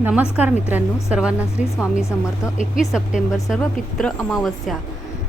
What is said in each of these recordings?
नमस्कार मित्रांनो सर्वांना श्री स्वामी समर्थ. एकवीस सप्टेंबर सर्व पित्र अमावस्या.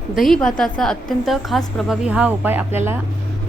दही भाताचा अत्यंत खास प्रभावी हा उपाय आपल्याला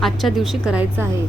आजच्या दिवशी करायचा आहे.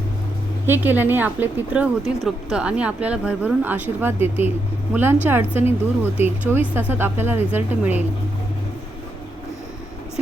हे केल्याने आपले पित्र होतील तृप्त आणि आपल्याला भरभरून आशीर्वाद देतील. मुलांच्या अडचणी दूर होतील. चोवीस तासात आपल्याला रिझल्ट मिळेल.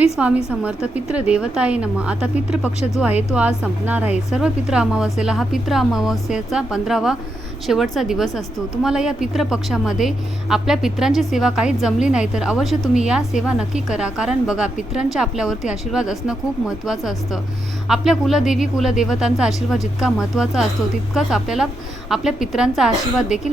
श्री स्वामी समर्थ पित्र देवताय नम. आता पितृपक्ष जो आहे तो आज संपणार आहे. सर्व पित्र अमावस्येला हा पित्र अमावस्येचा पंधरावा शेवटचा दिवस असतो. तुम्हाला या पितृपक्षामध्ये आपल्या पित्रांची सेवा काहीच जमली नाही तर अवश्य तुम्ही या सेवा नक्की करा. कारण बघा पित्रांच्या आपल्यावरती आशीर्वाद असणं खूप महत्त्वाचं असतं. आपल्या कुलदेवी कुलदेवतांचा आशीर्वाद जितका महत्त्वाचा असतो तितकाच आपल्याला आपल्या पित्रांचा आशीर्वाद देखील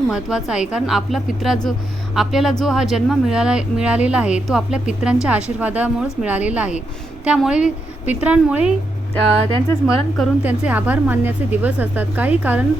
महत्त्वाचा आहे. कारण आपला पित्रा जो आपल्याला जो हा जन्म मिळाला मिळालेला आहे तो आपल्या पित्रांच्या आशीर्वादामुळेच मिळालेला आहे. त्यामुळे पित्रांमुळे त्यांचं स्मरण करून त्यांचे आभार मानण्याचे दिवस असतात. काही कारण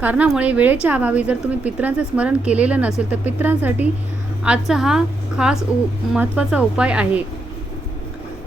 कारणामुळे वेळेच्या अभावी जर तुम्ही पित्रांचे स्मरण केलेलं नसेल तर पित्रांसाठी आजचा हा खास उ महत्त्वाचा उपाय आहे.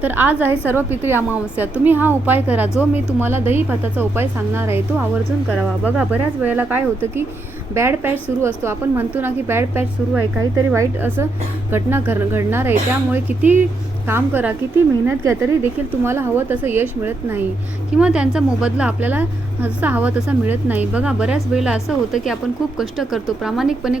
तर आज आहे सर्व पितृ अमावस्या. तुम्ही हा उपाय करा. जो मी तुम्हाला दही भाताचा उपाय सांगणार आहे तो आवर्जून करावा. बघा बऱ्याच वेळेला काय होतं की बॅड पॅच सुरू असतो. आपण म्हणतो ना की बॅड पॅच सुरू आहे. काहीतरी वाईट असं घटना घड घडणार आहे. त्यामुळे किती काम करा किती मेहनत घ्या तरी देखील तुम्हाला हवं तसं यश मिळत नाही. किंवा त्यांचा मोबदला आपल्याला जसा हवा तसा मिळत नाही. बघा बऱ्याच वेळेला असं होतं की आपण खूप कष्ट करतो प्रामाणिकपणे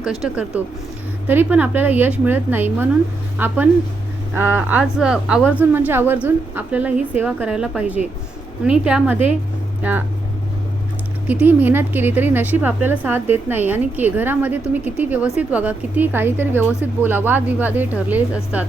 कष्ट करतो तरी पण आपल्याला यश मिळत नाही. म्हणून आपण आज आवर्जून म्हणजे आवर्जून आपल्याला ही सेवा करायला पाहिजे. आणि त्यामध्ये कितीही मेहनत केली तरी नशीब आपल्याला साथ देत नाही. आणि के घरामध्ये तुम्ही किती व्यवस्थित वागा किती काहीतरी व्यवस्थित बोला वादविवाद हे ठरलेच असतात.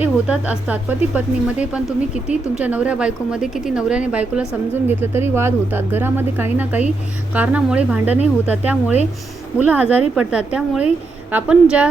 ते होतात असतात. पती पत्नीमध्ये पण तुम्ही किती तुमच्या नवऱ्या बायकोमध्ये किती नवऱ्याने बायकोला समजून घेतलं तरी वाद होतात. घरामध्ये काही ना काही कारणामुळे भांडणही होतात. त्यामुळे मुलं आजारी पडतात. त्यामुळे आपण ज्या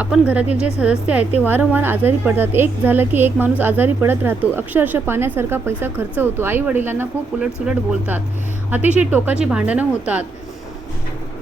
आपण घरातील जे सदस्य आहेत ते वारंवार आजारी पडतात. एक झालं की एक माणूस आजारी पडत राहतो. अक्षरशः पाण्यासारखा पैसा खर्च होतो. आई वडिलांना खूप उलटसुलट बोलतात. अतिशय टोकाची भांडणं होतात.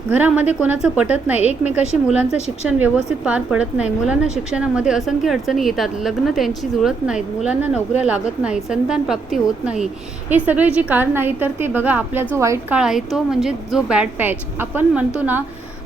घरामध्ये कोणाचं पटत नाही. एकमेकाशी मुलांचं शिक्षण व्यवस्थित पार पडत नाही. मुलांना शिक्षणामध्ये असंख्य अडचणी येतात. लग्न त्यांची जुळत नाहीत. मुलांना नोकऱ्या लागत नाही संतान प्राप्ती होत नाही. हे सगळे जे कारण आहे तर ते बघा आपला जो वाईट काळ आहे तो म्हणजे जो बॅड पॅच आपण म्हणतो ना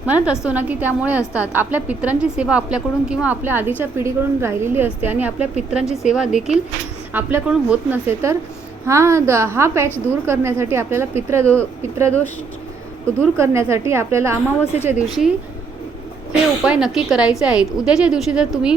म्हणत असतो ना की त्यामुळे असतात. आपल्या पित्रांची सेवा आपल्याकडून किंवा आपल्या आधीच्या पिढीकडून राहिलेली असते आणि आपल्या पित्रांची सेवा देखील आपल्याकडून होत नसते तर हा द हा पॅच दूर करण्यासाठी आपल्याला पित्रदो पित्रदोष दूर करण्यासाठी आपल्याला अमावस्येच्या दिवशी हे उपाय नक्की करायचे आहेत. उद्याच्या दिवशी जर तुम्ही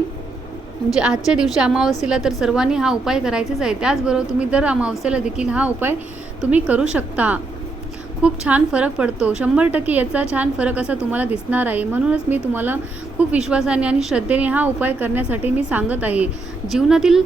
म्हणजे आजच्या दिवशी अमावस्येला तर सर्वांनी हा उपाय करायचाच आहे. त्याचबरोबर तुम्ही दर अमावस्येला देखील हा उपाय तुम्ही करू शकता. खूप छान फरक पडतो. शंभर टक्के याचा छान फरक असा तुम्हाला दिसणार आहे. म्हणूनच मी तुम्हाला खूप विश्वासाने आणि श्रद्धेने हा उपाय करण्यासाठी मी सांगत आहे. जीवनातील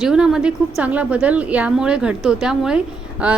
जीवनामध्ये खूप चांगला बदल यामुळे घडतो. त्यामुळे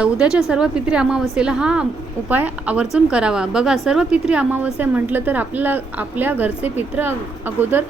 उद्याच्या सर्व पित्री अमावस्येला हा उपाय आवर्जून करावा. बघा सर्व पित्री अमावस्या म्हटलं तर आपल्याला आपल्या घरचे पित्र अगोदर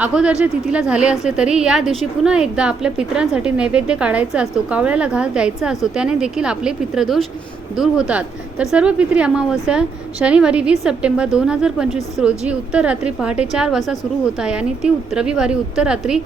अगोदरच्या तिथीला झाले असले तरी या दिवशी पुन्हा एकदा आपल्या पित्रांसाठी नैवेद्य काढायचा असतो कावळ्याला घास द्यायचा असतो त्याने देखील आपले पित्रदोष दूर होतात. तर सर्व पित्री अमावस्या शनिवारी वीस सप्टेंबर दोन हजार पंचवीस रोजी उत्तर रात्री पहाटे चार वाजता सुरू होत आहे आणि ती रविवारी उत्तर रात्री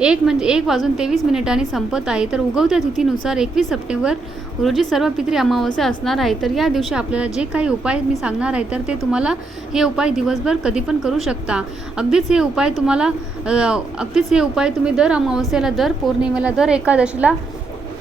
एक म्हणजे एक वाजून तेवीस मिनिटांनी संपत आहे तर उगवत्या तिथीनुसार एकवीस सप्टेंबर रोजी सर्व पित्री अमावस्या असणार आहे. तर या दिवशी आपल्याला जे काही उपाय मी सांगणार आहे तर ते तुम्हाला हे उपाय दिवसभर कधी पण करू शकता. अगदीच हे उपाय तुम्हाला अगदीच हे उपाय तुम्ही दर अमावस्याला दर पौर्णिमेला दर एकादशीला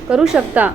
करू शकता.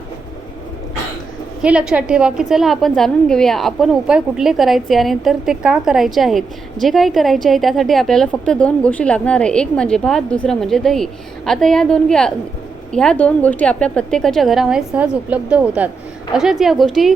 हे लक्षात ठेवा की चला आपण जाणून घेऊया आपण उपाय कुठले करायचे आणि तर ते का करायचे आहेत? जे काही करायचे आहे त्यासाठी आपल्याला फक्त दोन गोष्टी लागणार आहे. एक म्हणजे भात दुसरं म्हणजे दही. आता या दोन ह्या दोन गोष्टी आपल्या प्रत्येकाच्या घरामध्ये सहज उपलब्ध होतात. अशाच या गोष्टी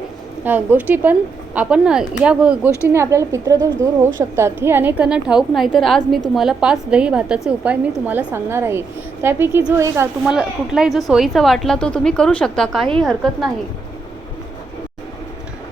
गोष्टी पण आपण या गो गोष्टीने आपल्याला पित्रदोष दूर होऊ शकतात. हे अनेकांना ठाऊक नाही तर आज मी तुम्हाला पाच दही भाताचे उपाय मी तुम्हाला सांगणार आहे. त्यापैकी जो एक तुम्हाला कुठलाही जो सोयीचा वाटला तो तुम्ही करू शकता. काही हरकत नाही.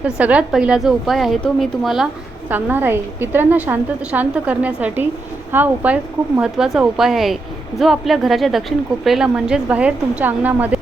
तर सगळ्यात पहिला जो उपाय आहे तो मी तुम्हाला सांगणार आहे. पित्रांना शांत शांत करण्यासाठी हा उपाय खूप महत्त्वाचा उपाय आहे. जो आपल्या घराच्या दक्षिण कोपऱ्याला म्हणजेच बाहेर तुमच्या अंगणामध्ये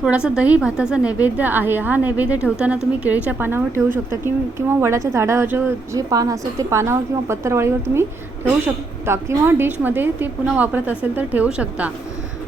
थोडासा दही भाताचा नैवेद्य आहे. हा नैवेद्य ठेवताना तुम्ही केळीच्या पानावर ठेवू शकता कि किंवा वडाच्या झाडावर जो जे पान असतं ते पानावर किंवा पत्तरवाळीवर तुम्ही ठेवू शकता. किंवा डिशमध्ये ते पुन्हा वापरत असेल तर ठेवू शकता.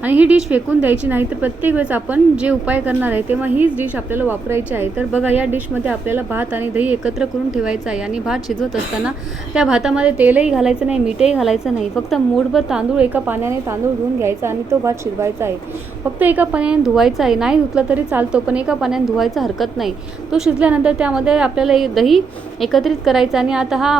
आणि ही डिश फेकून द्यायची नाही तर प्रत्येक वेळेस आपण जे उपाय करणार आहे तेव्हा हीच डिश आपल्याला वापरायची आहे. तर बघा या डिशमध्ये आपल्याला भात आणि दही एकत्र करून ठेवायचं आहे आणि भात शिजवत असताना त्या भातामध्ये तेलही घालायचं नाही मीठही घालायचं नाही. फक्त मूठभर तांदूळ एका पाण्याने तांदूळ धुवून घ्यायचा आणि तो भात शिजवायचा आहे. फक्त एका पाण्याने धुवायचा आहे. नाही धुतला तरी चालतो पण एका पाण्याने धुवायचा हरकत नाही. तो शिजल्यानंतर त्यामध्ये आपल्याला दही एकत्रित करायचं आणि आता हा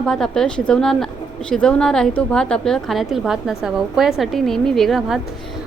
भात आपल्याला शिजवणार शिजवणार आहे. तो भात आपल्याला खाण्यातील भात नसावा. उपायासाठी नेहमी वेगळा भात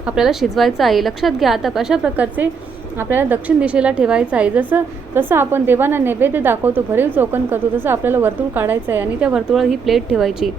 आपल्याला शिजवायचं आहे. लक्षात घ्या आता अशा प्रकारचे आपल्याला दक्षिण दिशेला ठेवायचं आहे. जसं जसं आपण देवांना नैवेद्य दाखवतो भरीव चौकन करतो तसं आपल्याला वर्तुळ काढायचं आहे आणि त्या वर्तुळावर ही प्लेट ठेवायची.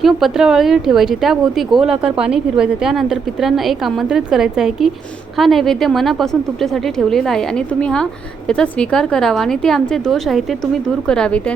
किंवा पत्रावळी ठेवायची. त्याभोवती गोल आकार पाणी फिरवायचं. त्यानंतर पित्रांना एक आमंत्रित करायचं आहे की हा नैवेद्य मनापासून तुमच्यासाठी ठेवलेला आहे आणि तुम्ही हा त्याचा स्वीकार करावा आणि ते आमचे दोष आहे ते तुम्ही दूर करावे. त्या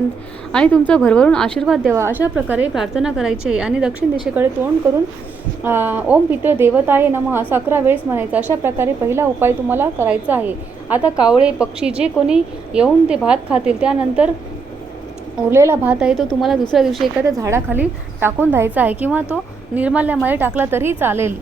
आणि तुमचा भरभरून आशीर्वाद द्यावा. अशा प्रकारे प्रार्थना करायची आहे आणि दक्षिण दिशेकडे तोंड करून ओम पित्र देवताय नमः असं अकरा वेळेस म्हणायचं. अशा प्रकारे पहिला उपाय तुम्हाला करायचा आहे. आता कावळे पक्षी जे कोणी येऊन ते भात खातील त्यानंतर उरलेला भात आहे तो तुम्हाला दुसऱ्या दिवशी एखाद्या झाडाखाली टाकून द्यायचा आहे किंवा तो निर्माल्यामध्ये टाकला तरी चालेल.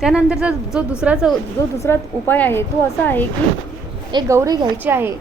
त्यानंतरचा जो दुसराचा जो दुसरा उपाय आहे तो असा आहे की एक गौरी घ्यायची आहे.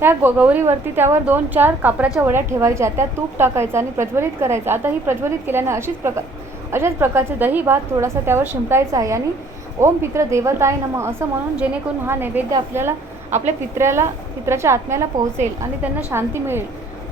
त्या गौ गौरीवरती त्यावर दोन चार कापराच्या वड्या ठेवायच्या त्यात तूप टाकायचं आणि प्रज्वलित करायचं. आता ही प्रज्वलित केल्यानं अशीच प्रकार अशाच प्रकारचे दही भात थोडासा त्यावर शिंपडायचा आहे आणि ओम पित्र देवताय नम असं म्हणून जेणेकरून हा नैवेद्य आपल्याला आपल्या पित्र्याला पित्राच्या आत्म्याला पोहोचेल आणि त्यांना शांती मिळेल.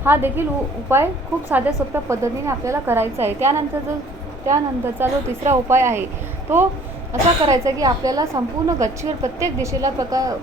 हा देखील उ उपाय खूप साध्या सोप्या पद्धतीने आपल्याला करायचा आहे. त्यानंतर जो त्यानंतरचा जो तिसरा उपाय आहे तो असा करायचा की आपल्याला संपूर्ण गच्चीवर प्रत्येक दिशेला प्रकार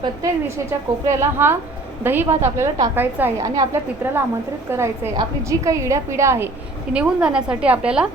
प्रत्येक दिशेच्या कोपऱ्याला हा दही भात आपल्याला टाकायचा आहे आणि आपल्या पित्राला आमंत्रित करायचं आहे. आपली जी काही इड्यापिड्या आहे ती निघून जाण्यासाठी आपल्याला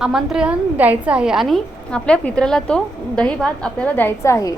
आमंत्रण द्यायचं आहे आणि आपल्या पित्राला तो दही भात आपल्याला द्यायचा आहे.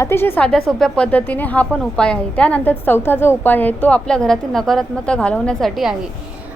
अतिशय साध्या सोप्या पद्धतीने हा पण उपाय आहे. त्यानंतर चौथा जो उपाय आहे तो आपल्या घरातील नकारात्मकता घालवण्यासाठी आहे.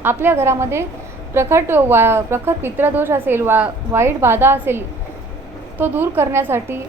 आपल्या घरामध्ये प्रखट वा प्रखर पित्रदोष असेल वा वाईट बाधा असेल तो दूर करण्यासाठी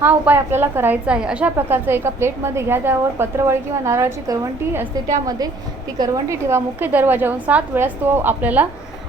हा उपाय आपल्याला करायचा आहे. अशा प्रकारचा एका प्लेटमध्ये घ्या त्यावर पत्रवळी किंवा नारळाची करवंटी असते त्यामध्ये ती करवंटी ठेवा. मुख्य दरवाजावरून सात वेळास तो आपल्याला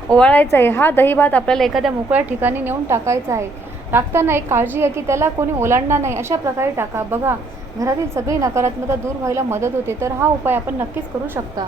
ओवाळायचा आहे. हा दहीभात आपल्याला एखाद्या मोकळ्या ठिकाणी नेऊन टाकायचा आहे. टाकताना एक काळजी आहे की त्याला कोणी ओलांडणार नाही. अशा प्रकारे टाका. बघा घरातील सगळी नकारात्मकता दूर व्हायला मदत होते तर हा उपाय आपण नक्कीच करू शकता.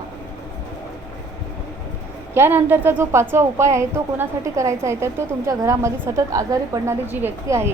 यानंतरचा जो पाचवा उपाय आहे तो कोणासाठी करायचा आहे तर तो तुमच्या घरामध्ये सतत आजारी पडणारी जी व्यक्ती आहे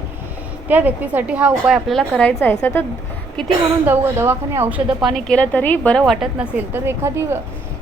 त्या व्यक्तीसाठी हा उपाय आपल्याला करायचा आहे. सतत किती म्हणून दव दवाखाने औषधं पाणी केलं तरी बरं वाटत नसेल तर एखादी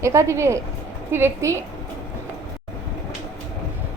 एखादी वे ती व्यक्ती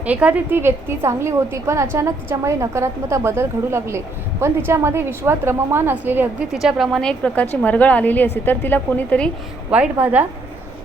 एखादी ती व्यक्ती चांगली होती पण अचानक तिच्यामध्ये नकारात्मकता बदल घडू लागले. पण तिच्यामध्ये विश्वात रममान असलेली अगदी तिच्याप्रमाणे एक प्रकारची मरगळ आलेली असते तर तिला कोणीतरी वाईट बाधा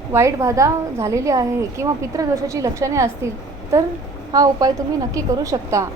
वाईट बाधा झालेली आहे किंवा पितृदोषाची लक्षणे असतील तर हा उपाय तुम्ही नक्की करू शकता.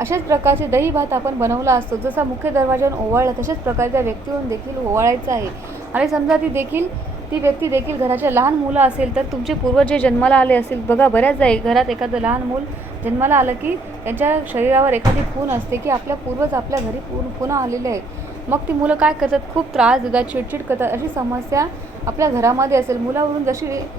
अशाच प्रकारचे दही भात आपण बनवला असतो. जसा मुख्य दरवाजावरून ओवाळला तशाच प्रकारे त्या व्यक्तीवरून देखील ओवाळायचा आहे. आणि समजा ती देखील ती व्यक्ती देखील घराच्या लहान मुलं असेल तर तुमचे पूर्वज जे जन्माला आले असतील बघा बऱ्याचदा घरात एखादं लहान मूल जन्माला आलं की त्यांच्या शरीरावर एखादी खून असते की आपल्या पूर्वज आपल्या घरी पूर्ण पुन्हा आलेले आहे मग ती मुलं काय करतात? खूप त्रास देतात चिडचिड करतात. अशी समस्या आपल्या घरामध्ये असेल. मुलावरून जशी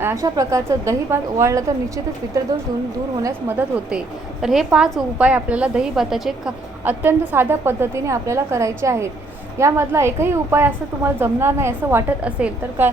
अशा प्रकारचं दहीभात ओवाळलं तर निश्चितच पितृदोष दूर दूर होण्यास मदत होते. तर हे पाच उपाय आपल्याला दहीभाताचे खा अत्यंत साध्या पद्धतीने आपल्याला करायचे आहेत. यामधला एकही उपाय असं तुम्हाला जमणार नाही असं वाटत असेल तर काय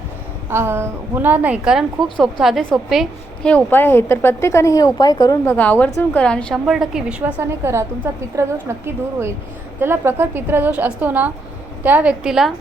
होणार नाही. कारण खूप सोप साधे सोपे हे उपाय आहेत. तर प्रत्येकाने हे उपाय करून बघा. आवर्जून करा आणि शंभर टक्के विश्वासाने करा. तुमचा पितृदोष नक्की दूर होईल. त्याला प्रखर पितृदोष असतो ना त्या व्यक्तीला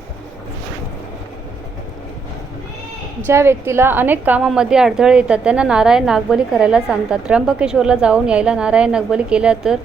ज्या व्यक्तीला अनेक कामामध्ये अडथळे येतात त्यांना नारायण नागबली करायला सांगतात. त्र्यंबकेश्वरला जाऊन यायला नारायण नागबली केल्या तर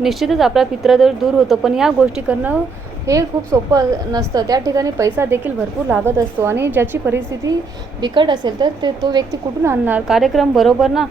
निश्चितच आपला पितृदोष दूर होतो. पण या गोष्टी करणं हे खूप सोपं नसतं. त्या ठिकाणी पैसा देखील भरपूर लागत असतो आणि ज्याची परिस्थिती बिकट असेल तर ते तो व्यक्ती कुठून आणणार? कार्यक्रम बरोबर ना?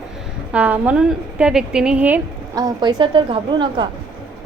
म्हणून त्या व्यक्तीने हे पैसा तर घाबरू नका.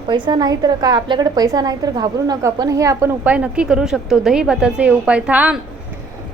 पैसा नाही तर काय आपल्याकडे पैसा नाही तर घाबरू नका. पण हे आपण उपाय नक्की करू शकतो. दही भाताचे हे उपाय थांब.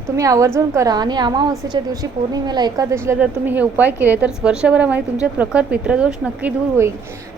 तुम्ही आवर्जून करा आणि अमावस्येच्या दिवशी पौर्णिमेला एकादशीला जर तुम्ही हे उपाय केले तर वर्षभरामध्ये तुमचे प्रखर पित्रदोष नक्की दूर होईल.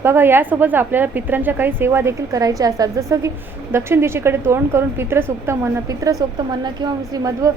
बघा यासोबत आपल्याला पित्रांच्या काही सेवा देखील करायच्या असतात. जसं की दक्षिण दिशेकडे तोंड करून पितृसुक्त म्हणणं पित्रसूक्त म्हणणं किंवा श्री मध्व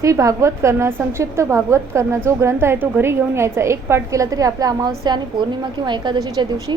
श्री भागवत करणं संक्षिप्त भागवत करणं जो ग्रंथ आहे तो घरी घेऊन यायचा. एक पाठ केला तरी आपल्या अमावस्या आणि पौर्णिमा किंवा एकादशीच्या दिवशी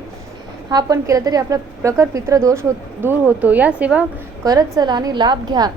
हा आपण केला तरी आपला प्रखर पित्रदोष हो दूर होतो. या सेवा करत चला आणि लाभ घ्या.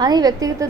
आणि व्यक्तिगत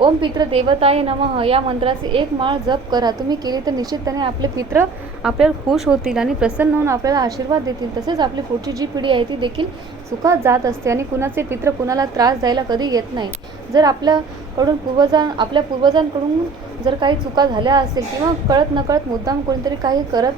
ओम पित्र देवताय नमः या मंत्राचे एक माळ जप करा. तुम्ही केली तर निश्चितपणे आपले पित्र आपल्याला खुश होतील आणि प्रसन्न होऊन आपल्याला आशीर्वाद देतील. तसेच आपली पुढची जी पिढी आहे ती देखील सुखात जात असते आणि कुणाचे पित्र कुणाला त्रास द्यायला कधी येत नाही. जर आपल्याकडून पूर्वजां आपल्या पूर्वजांकडून जर काही चुका झाल्या असेल किंवा कळत नकळत मुद्दाम कोणीतरी काही करत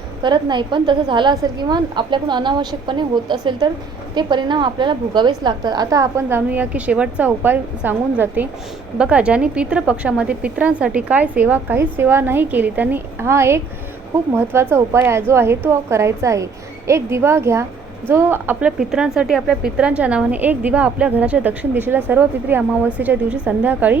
करत नाही. पण तसं झालं असेल किंवा आपल्याकडून अनावश्यकपणे होत असेल तर ते परिणाम आपल्याला भोगावेच लागतात. आता आपण जाणूया की शेवटचा उपाय सांगून जाते. बघा ज्यांनी पितृपक्षामध्ये पित्रांसाठी काय सेवा काहीच सेवा नाही केली त्यांनी हा एक खूप महत्त्वाचा उपाय आहे जो आहे तो करायचा आहे. एक दिवा घ्या जो आपल्या पित्रांसाठी आपल्या पित्रांच्या नावाने एक दिवा आपल्या घराच्या दक्षिण दिशेला सर्व पित्री अमावस्येच्या दिवशी संध्याकाळी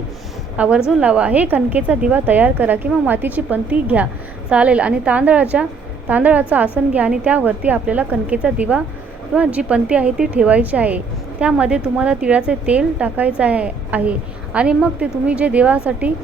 आवर्जून लावा. हे कणकेचा दिवा तयार करा किंवा मातीची पंती घ्या. चालेल. आणि तांदळाच्या तांदळाचं आसन घ्या आणि त्यावरती आपल्याला कणकेचा दिवा किंवा जी पंती आहे ती ठेवायची आहे. त्यामध्ये तुम्हाला तिळाचे तेल टाकायचं आहे आहे. आणि मग ते तुम्ही जे देवासाठी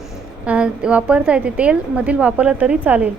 वापरताय ते तेलमधील वापरलं तरी चालेल.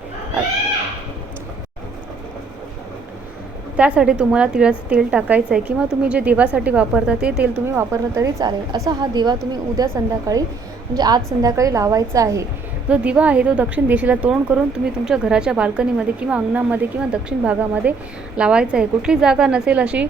त्यासाठी तुम्हाला तिळाचं तेल टाकायचं आहे किंवा तुम्ही जे देवासाठी वापरता ते तेल तुम्ही वापरलं तरी चालेल. असा हा दिवा तुम्ही उद्या संध्याकाळी म्हणजे आज संध्याकाळी लावायचा आहे. जो दिवा आहे तो दक्षिण दिशेला तोंड करून तुम्ही तुमच्या घराच्या बाल्कनीमध्ये किंवा अंगणामध्ये किंवा दक्षिण भागामध्ये लावायचा आहे. कुठली जागा नसेल अशी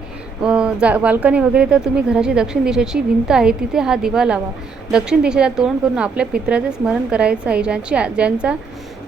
जा बाल्कनी वगैरे तर तुम्ही घराची दक्षिण दिशेची भिंत आहे तिथे हा दिवा लावा. दक्षिण दिशेला तोंड करून आपल्या पित्राचे स्मरण करायचं आहे ज्यांची ज्यांचा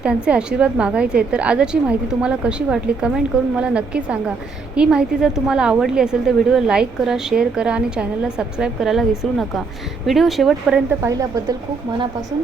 त्यांचे आशीर्वाद मागायचे तर आजची माहिती तुम्हाला कशी वाटली? कमेंट करून मला नक्की सांगा. ही माहिती जर तुम्हाला आवडली असेल तर व्हिडिओला लाईक करा शेअर करा आणि चॅनलला सबस्क्राईब करायला विसरू नका. व्हिडिओ शेवटपर्यंत पाहिल्याबद्दल खूप मनापासून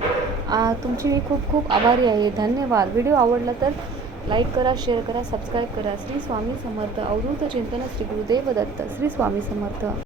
तुमची मी खूप खूप आभारी आहे. धन्यवाद. व्हिडिओ आवडला तर लाईक करा शेअर करा सबस्क्राईब करा. श्री स्वामी समर्थ. अवधूत चिंतन श्री गुरुदेव दत्त. श्री स्वामी समर्थ.